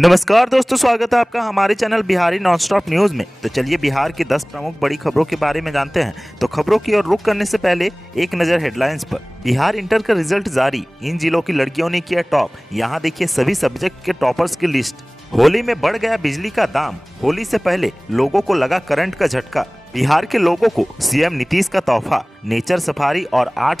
नमस्कार दोस्तों, स्वागत है आपका हमारे चैनल बिहारी नॉनस्टॉप न्यूज़ में। तो चलिए बिहार की 10 प्रमुख बड़ी खबरों के बारे में जानते हैं। तो खबरों की ओर रुख करने से पहले एक नज़र हेडलाइंस पर। बिहार इंटर का रिज़ल्ट जारी, इन जिलों की लड़कियों ने किया टॉप। यहाँ देखिए सभी सब्जेक्ट के टॉपर्स की लिस्ट। होली में बढ़ गया बिजली का दाम। होली से पहले लोगों को लगा करंट का झटका। बिहार के लोगों को सीएम नीतीश का तोहफा, नेचर सफारी और आठ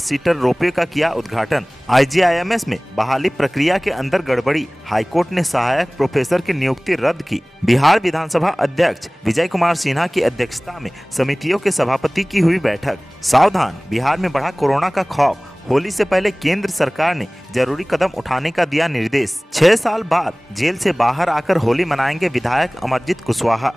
सीटर रोपवे का किया उद्घाटन। आईजीआईएमएस में बहाली प्रक्रिया के अंदर गड़बड़ी, हाईकोर्ट ने सहायक प्रोफेसर की नियुक्ति रद्द की। बिहार विधानसभा अध्यक्ष विजय कुमार सिन्हा की अध्यक्षता में समितियों के सभापति की हुई बैठक। सावधान, बिहार में बढ़ा कोरोना का खौफ होली से पहले केंद्र सरकार ने ज़रूरी कदम उठाने का दिया निर्देश। छह साल बाद जेल से बाहर आकर होली मनाएँगे विधायक अमरजीत कुशवाहा।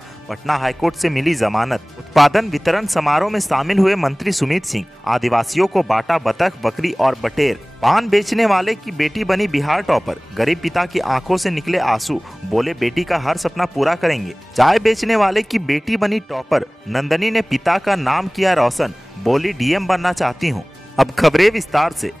पटना हाईकोर्ट से मिली जमानत। उत्पादन वितरण समारोह में शामिल हुए मंत्री सुमित सिंह, आदिवासियों को बाटा बतख, बकरी और बटेर। पान बेचने वाले की बेटी बनी बिहार टॉपर। गरीब पिता की आँखों से निकले आँसू। बोले, बेटी का हर सपना पूरा करेंगे। चाय बेचने वाले की बेटी बनी टॉपर। नंदनी ने पिता का नाम किया रोशन। बोली, डीएम बनना चाहती हूँ। अब खबरें विस्तार से।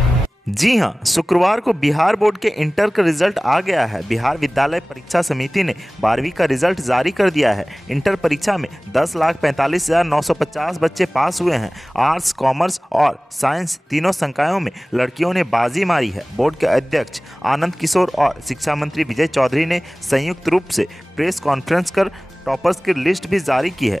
जी हाँ, शुक्रवार को बिहार बोर्ड के इंटर का रिज़ल्ट आ गया है। बिहार विद्यालय परीक्षा समिति ने बारहवीं का रिज़ल्ट जारी कर दिया है। इंटर परीक्षा में दस लाख पैंतालीस हज़ार नौ सौ पचास बच्चे पास हुए हैं। आर्ट्स, कॉमर्स और साइंस तीनों संकायों में लड़कियों ने बाजी मारी है। बोर्ड के अध्यक्ष आनंद किशोर और शिक्षा मंत्री विजय चौधरी ने संयुक्त रूप से प्रेस कॉन्फ्रेंस कर टॉपर्स की लिस्ट भी जारी की है।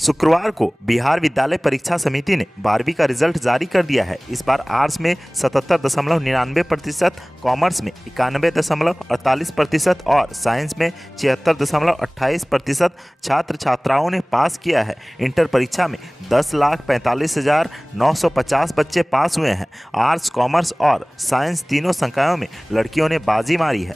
शुक्रवार को बिहार विद्यालय परीक्षा समिति ने बारहवीं का रिज़ल्ट जारी कर दिया है। इस बार आर्ट्स में सतहत्तर दशमलव निन्यानवे प्रतिशत, कॉमर्स में इक्यानवे दशमलव अड़तालीस प्रतिशत और साइंस में छिहत्तर दशमलव अट्ठाईस प्रतिशत छात्र छात्राओं ने पास किया है। इंटर परीक्षा में दस लाख पैंतालीस हज़ार नौ सौ पचास बच्चे पास हुए हैं। आर्ट्स, कॉमर्स और साइंस तीनों संकायों में लड़कियों ने बाजी मारी है।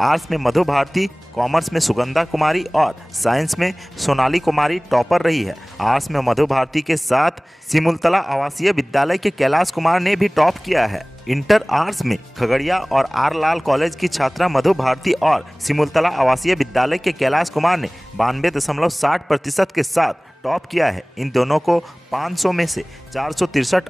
आर्ट्स में मधु भारती कॉमर्स में सुगंधा कुमारी और साइंस में सोनाली कुमारी टॉपर रही है। आर्ट्स में मधु भारती के साथ सिमुलतला आवासीय विद्यालय के कैलाश कुमार ने भी टॉप किया है। इंटर आर्ट्स में खगड़िया और आर लाल कॉलेज की छात्रा मधु भारती और सिमुलतला आवासीय विद्यालय के कैलाश कुमार ने बानवे दशमलव साठ प्रतिशत के साथ टॉप किया है। इन दोनों को 500 में से चार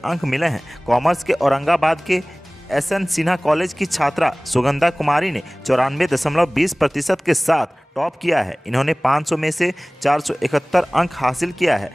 अंक मिले हैं। कॉमर्स के औरंगाबाद के एस एन सिन्हा कॉलेज की छात्रा सुगंधा कुमारी ने चौरानवे दशमलव बीस प्रतिशत के साथ टॉप किया है। इन्होंने 500 में से 471 अंक हासिल किया है।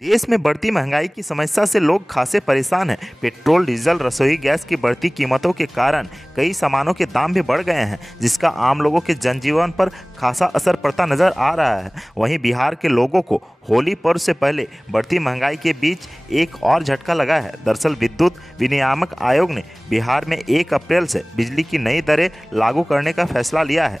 देश में बढ़ती महँगाई की समस्या से लोग खासे परेशान हैं। पेट्रोल, डीजल, रसोई गैस की बढ़ती कीमतों के कारण कई सामानों के दाम भी बढ़ गए हैं, जिसका आम लोगों के जनजीवन पर खासा असर पड़ता नज़र आ रहा है। वहीं बिहार के लोगों को होली पर्व से पहले बढ़ती महँगाई के बीच एक और झटका लगा है। दरअसल विद्युत विनियामक आयोग ने बिहार में एक अप्रैल से बिजली की नई दरें लागू करने का फैसला लिया है।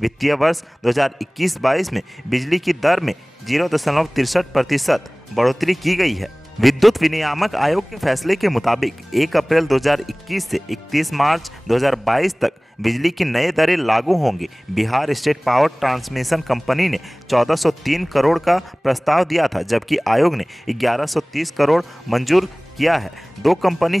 वित्तीय वर्ष 2021-22 में बिजली की दर में ज़ीरो दशमलव तिरसठ प्रतिशत बढ़ोतरी की गई है। विद्युत विनियामक आयोग के फैसले के मुताबिक 1 अप्रैल 2021 से 31 मार्च 2022 तक बिजली की नए दरें लागू होंगी। Bihar state power transmission company ने 1403 करोड़ का प्रस्ताव दिया था, जबकि आयोग ने 1130 करोड़ मंजूर किया है। दो कंपनी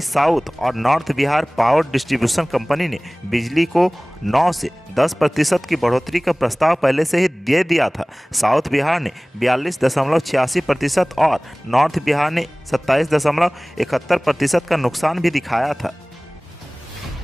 साउथ और north Bihar power distribution company ने बिजली को 9 से 10 प्रतिशत की बढ़ोतरी का प्रस्ताव पहले से ही दे दिया था। साउथ बिहार ने बयालीस दशमलव छियासी प्रतिशत और नॉर्थ बिहार ने सत्ताईस दशमलव इकहत्तर प्रतिशत का नुकसान भी दिखाया था।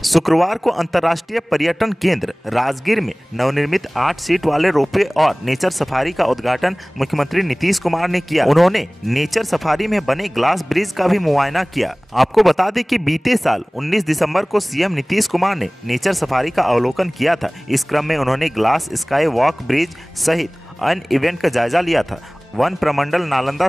शुक्रवार को अंतर्राष्ट्रीय पर्यटन केंद्र राजगीर में नवनिर्मित आठ सीट वाले रोपवे और नेचर सफारी का उद्घाटन मुख्यमंत्री नीतीश कुमार ने किया। उन्होंने नेचर सफारी में बने ग्लास ब्रिज का भी मुआयना किया। आपको बता दें कि बीते साल 19 दिसंबर को सीएम नीतीश कुमार ने नेचर सफारी का अवलोकन किया था। इस क्रम में उन्होंने ग्लास स्काई वॉक ब्रिज सहित अन्य इवेंट का जायजा लिया था। वन प्रमंडल नालंदा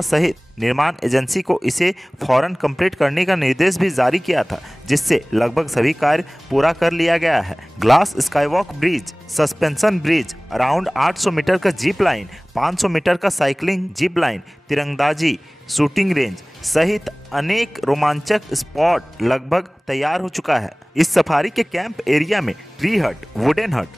सहित निर्माण एजेंसी को इसे फ़ौरन कंप्लीट करने का निर्देश भी जारी किया था, जिससे लगभग सभी कार्य पूरा कर लिया गया है। Glass skywalk bridge, suspension bridge, around 800 metre का जीप लाइन 500 मीटर का साइकिलिंग जीप लाइन तिरंगदाजी शूटिंग रेंज सहित अनेक रोमांचक स्पॉट लगभग तैयार हो चुका है। इस सफारी के कैंप एरिया में tree hut, wooden hut,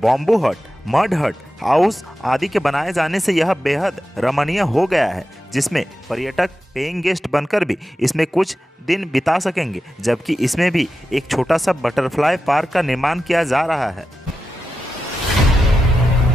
bamboo hut mud hut house आदि के बनाए जाने से यह बेहद रमणीय हो गया है, जिसमें पर्यटक, पेइंग गेस्ट बनकर भी इसमें कुछ दिन बिता सकेंगे, जबकि इसमें भी एक छोटा सा बटरफ्लाई पार्क का निर्माण किया जा रहा है।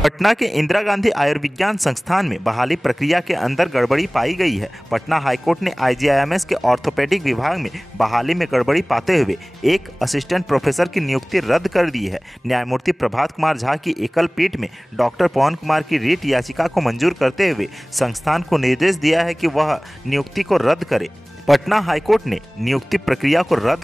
पटना के इंदिरा गांधी आयुर्विज्ञान संस्थान में बहाली प्रक्रिया के अंदर गड़बड़ी पाई गई है। पटना हाईकोर्ट ने आईजीआईएमएस के ऑर्थोपेडिक विभाग में बहाली में गड़बड़ी पाते हुए एक असिस्टेंट प्रोफेसर की नियुक्ति रद्द कर दी है। न्यायमूर्ति प्रभात कुमार झा की एकल पीठ में डॉक्टर पवन कुमार की रीट याचिका को मंजूर करते हुए संस्थान को निर्देश दिया है कि वह नियुक्ति को रद्द करे। पटना हाईकोर्ट ने नियुक्ति प्रक्रिया को रद्द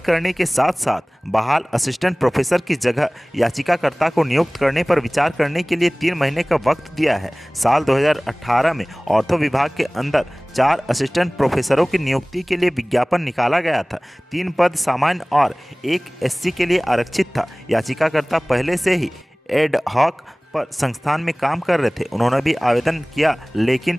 करने के साथ साथ बहाल असिस्टेंट प्रोफेसर की जगह याचिकाकर्ता को नियुक्त करने पर विचार करने के लिए तीन महीने का वक्त दिया है। साल 2018 में ऑर्थो विभाग के अंदर चार असिस्टेंट प्रोफेसरों की नियुक्ति के लिए विज्ञापन निकाला गया था। तीन पद सामान्य और एक एससी के लिए आरक्षित था। याचिकाकर्ता पहले से ही एड हॉक पर संस्थान में काम कर रहे थे। उन्होंने भी आवेदन किया, लेकिन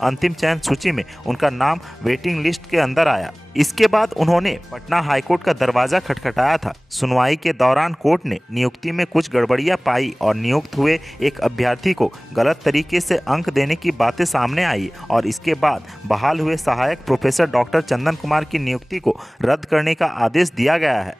अंतिम चयन सूची में उनका नाम वेटिंग लिस्ट के अंदर आया। इसके बाद उन्होंने पटना हाईकोर्ट का दरवाज़ा खटखटाया था। सुनवाई के दौरान कोर्ट ने नियुक्ति में कुछ गड़बड़ियाँ पाई और नियुक्त हुए एक अभ्यर्थी को गलत तरीके से अंक देने की बातें सामने आई और इसके बाद बहाल हुए सहायक प्रोफेसर डॉक्टर चंदन कुमार की नियुक्ति को रद्द करने का आदेश दिया गया है।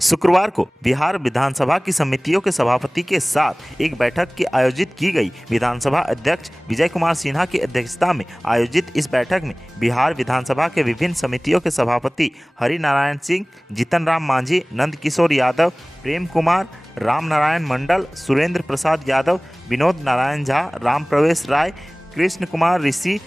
शुक्रवार को बिहार विधानसभा की समितियों के सभापति के साथ एक बैठक की आयोजित की गई। विधानसभा अध्यक्ष विजय कुमार सिन्हा की अध्यक्षता में आयोजित इस बैठक में बिहार विधानसभा के विभिन्न समितियों के सभापति हरि नारायण सिंह, जीतन राम मांझी, नंद किशोर यादव, प्रेम कुमार, राम नारायण मंडल, सुरेंद्र प्रसाद यादव, विनोद नारायण झा, राम प्रवेश राय, कृष्ण कुमार ऋषि,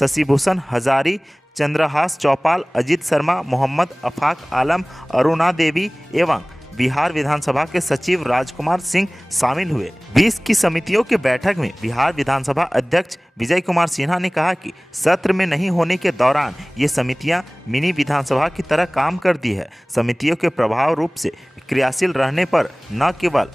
शशिभूषण हजारी चंद्रहास चौपाल, अजीत शर्मा, मोहम्मद अफाक आलम, अरुणा देवी एवं बिहार विधानसभा के सचिव राजकुमार सिंह शामिल हुए। 20 की समितियों की बैठक में बिहार विधानसभा अध्यक्ष विजय कुमार सिन्हा ने कहा कि सत्र में नहीं होने के दौरान ये समितियाँ मिनी विधानसभा की तरह काम करती है। समितियों के प्रभाव रूप से क्रियाशील रहने पर न केवल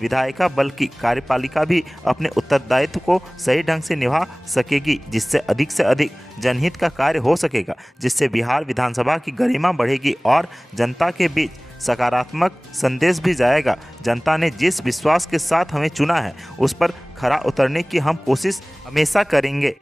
विधायिका बल्कि कार्यपालिका भी अपने उत्तरदायित्व को सही ढंग से निभा सकेगी, जिससे अधिक से अधिक जनहित का कार्य हो सकेगा, जिससे बिहार विधानसभा की गरिमा बढ़ेगी और जनता के बीच सकारात्मक संदेश भी जाएगा। जनता ने जिस विश्वास के साथ हमें चुना है, उस पर खरा उतरने की हम कोशिश हमेशा करेंगे।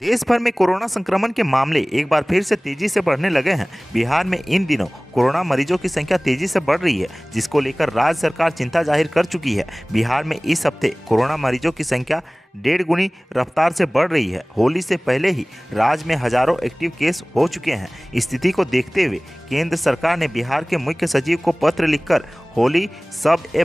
देश भर में कोरोना संक्रमण के मामले एक बार फिर से तेज़ी से बढ़ने लगे हैं। बिहार में इन दिनों कोरोना मरीजों की संख्या तेज़ी से बढ़ रही है, जिसको लेकर राज्य सरकार चिंता ज़ाहिर कर चुकी है। बिहार में इस हफ़्ते कोरोना मरीजों की संख्या डेढ़ गुनी रफ्तार से बढ़ रही है। होली से पहले ही राज्य में हज़ारों एक्टिव केस हो चुके हैं। स्थिति को देखते हुए केंद्र सरकार ने बिहार के मुख्य सचिव को पत्र लिखकर होली सब ए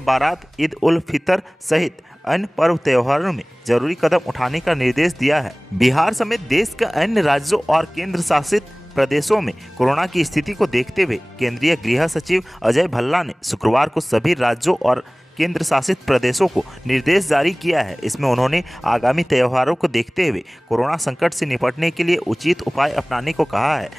बारात, ईद उल फितर सहित अन्य पर्व त्योहारों में ज़रूरी कदम उठाने का निर्देश दिया है। बिहार समेत देश के अन्य राज्यों और केंद्र शासित प्रदेशों में कोरोना की स्थिति को देखते हुए केंद्रीय गृह सचिव अजय भल्ला ने शुक्रवार को सभी राज्यों और केंद्र शासित प्रदेशों को निर्देश जारी किया है। इसमें उन्होंने आगामी त्योहारों को देखते हुए कोरोना संकट से निपटने के लिए उचित उपाय अपनाने को कहा है।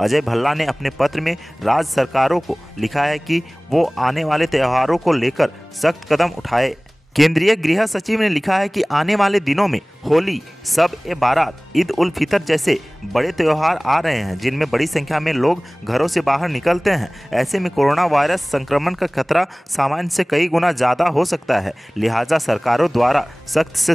अजय भल्ला ने अपने पत्र में राज्य सरकारों को लिखा है कि वो आने वाले त्योहारों को लेकर सख्त कदम उठाए केंद्रीय गृह सचिव ने लिखा है कि आने वाले दिनों में होली, सब ए बारात, ईद उल फितर जैसे बड़े त्यौहार आ रहे हैं, जिनमें बड़ी संख्या में लोग घरों से बाहर निकलते हैं। ऐसे में कोरोना वायरस संक्रमण का खतरा सामान्य से कई गुना ज़्यादा हो सकता है, लिहाजा सरकारों द्वारा सख्त से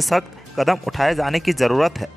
सख्त कदम उठाए जाने की ज़रूरत है।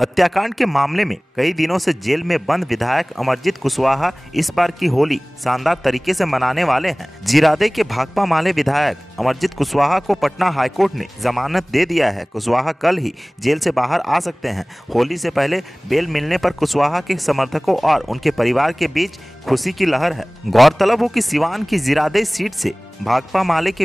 हत्याकांड के मामले में कई दिनों से जेल में बंद विधायक अमरजीत कुशवाहा इस बार की होली शानदार तरीके से मनाने वाले हैं। जिरादे के भाकपा माले विधायक अमरजीत कुशवाहा को पटना हाईकोर्ट ने जमानत दे दिया है। कुशवाहा कल ही जेल से बाहर आ सकते हैं। होली से पहले बेल मिलने पर कुशवाहा के समर्थकों और उनके परिवार के बीच खुशी की लहर है। गौरतलब हो कि सिवान की जिरादे सीट से भाकपा माले के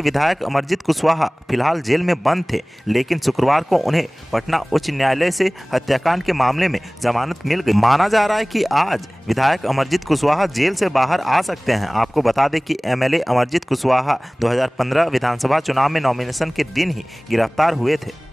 विधायक अमरजीत कुशवाहा फ़िलहाल जेल में बंद थे, लेकिन शुक्रवार को उन्हें पटना उच्च न्यायालय से हत्याकांड के मामले में जमानत मिल गई। माना जा रहा है कि आज विधायक अमरजीत कुशवाहा जेल से बाहर आ सकते हैं। आपको बता दें कि एमएलए अमरजीत कुशवाहा 2015 विधानसभा चुनाव में नॉमिनेशन के दिन ही गिरफ़्तार हुए थे।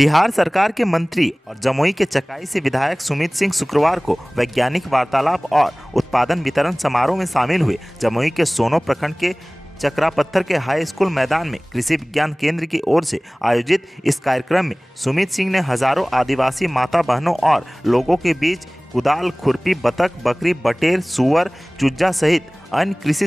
बिहार सरकार के मंत्री और जमुई के चकाई से विधायक सुमित सिंह शुक्रवार को वैज्ञानिक वार्तालाप और उत्पादन वितरण समारोह में शामिल हुए। जमुई के सोनो प्रखंड के चक्रा पत्थर के हाई स्कूल मैदान में कृषि विज्ञान केंद्र की ओर से आयोजित इस कार्यक्रम में सुमित सिंह ने हज़ारों आदिवासी माता बहनों और लोगों के बीच कुदाल, खुरपी, बतख, बकरी, बटेर, सुअर चुज्जा सहित अन्य कृषि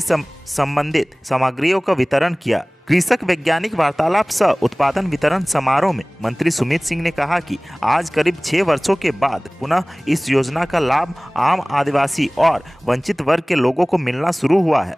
संबंधित सामग्रियों का वितरण किया। कृषक वैज्ञानिक वार्तालाप सह उत्पादन वितरण समारोह में मंत्री सुमित सिंह ने कहा कि आज करीब छः वर्षों के बाद पुनः इस योजना का लाभ आम आदिवासी और वंचित वर्ग के लोगों को मिलना शुरू हुआ है।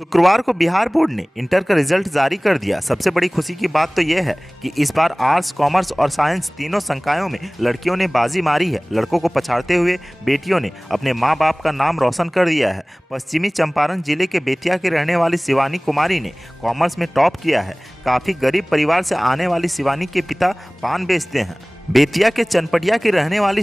शुक्रवार को बिहार बोर्ड ने इंटर का रिज़ल्ट जारी कर दिया। सबसे बड़ी खुशी की बात तो यह है कि इस बार आर्ट्स, कॉमर्स और साइंस तीनों संकायों में लड़कियों ने बाजी मारी है। लड़कों को पछाड़ते हुए बेटियों ने अपने माँ बाप का नाम रोशन कर दिया है। पश्चिमी चंपारण ज़िले के बेतिया के रहने वाली शिवानी कुमारी ने कॉमर्स में टॉप किया है। काफ़ी गरीब परिवार से आने वाली शिवानी के पिता पान बेचते हैं। बेतिया के चनपटिया की रहने वाली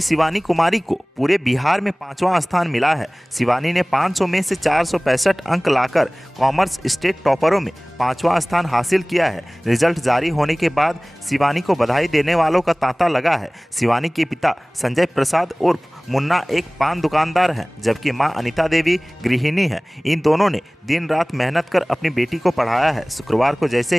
शिवानी कुमारी को पूरे बिहार में पांचवा स्थान मिला है। शिवानी ने 500 में से चार सौ पैंसठ अंक लाकर कॉमर्स स्टेट टॉपरों में पांचवा स्थान हासिल किया है। रिज़ल्ट जारी होने के बाद शिवानी को बधाई देने वालों का तांता लगा है। शिवानी के पिता संजय प्रसाद उर्फ़ मुन्ना एक पान दुकानदार हैं, जबकि माँ अनिता देवी गृहिणी है। इन दोनों ने दिन रात मेहनत कर अपनी बेटी को पढ़ाया है। शुक्रवार को जैसे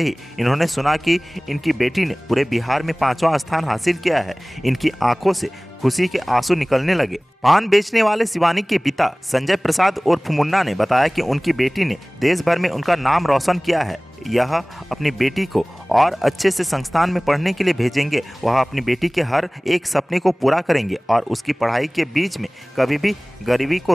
ही इन्होंने सुना कि इनकी बेटी ने पूरे बिहार में पांचवा स्थान हासिल किया है, इनकी आँखों से खुशी के आँसू निकलने लगे। पान बेचने वाले शिवानी के पिता संजय प्रसाद उर्फ़ मुन्ना ने बताया कि उनकी बेटी ने देश भर में उनका नाम रोशन किया है। यह अपनी बेटी को और अच्छे से संस्थान में पढ़ने के लिए भेजेंगे। वह अपनी बेटी के हर एक सपने को पूरा करेंगे और उसकी पढ़ाई के बीच में कभी भी गरीबी को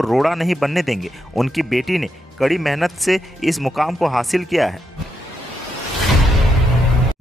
रोड़ा नहीं बनने देंगे। उनकी बेटी ने कड़ी मेहनत से इस मुकाम को हासिल किया है।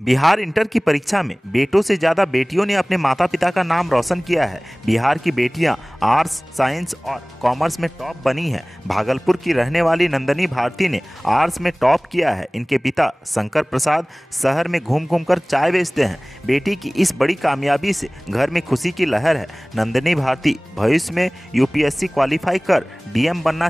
बिहार इंटर की परीक्षा में बेटों से ज़्यादा बेटियों ने अपने माता पिता का नाम रोशन किया है। बिहार की बेटियाँ आर्ट्स, साइंस और कॉमर्स में टॉप बनी हैं। भागलपुर की रहने वाली नंदनी भारती ने आर्ट्स में टॉप किया है। इनके पिता शंकर प्रसाद शहर में घूम घूम कर चाय बेचते हैं। बेटी की इस बड़ी कामयाबी से घर में खुशी की लहर है। नंदनी भारती भविष्य में यूपीएससी क्वालिफाई कर डीएम बनना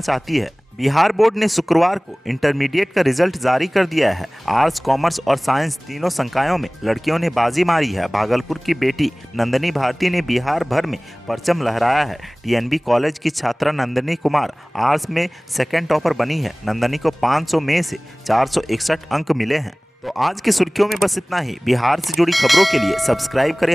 चाहती है। बिहार बोर्ड ने शुक्रवार को इंटरमीडिएट का रिज़ल्ट जारी कर दिया है। आर्ट्स, कॉमर्स और साइंस तीनों संकायों में लड़कियों ने बाजी मारी है। भागलपुर की बेटी नंदनी भारती ने बिहार भर में परचम लहराया है। टीएनबी कॉलेज की छात्रा नंदनी कुमार आर्ट्स में सेकेंड टॉपर बनी है। नंदनी को 500 में से चार सौ इकसठ अंक मिले हैं। तो आज की सुर्खियों में बस इतना ही। बिहार से जुड़ी खबरों के लिए सब्सक्राइब करें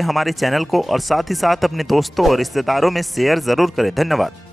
हमारे चैनल को और साथ ही साथ अपने दोस्तों और रिश्तेदारों में शेयर ज़रूर करें। धन्यवाद।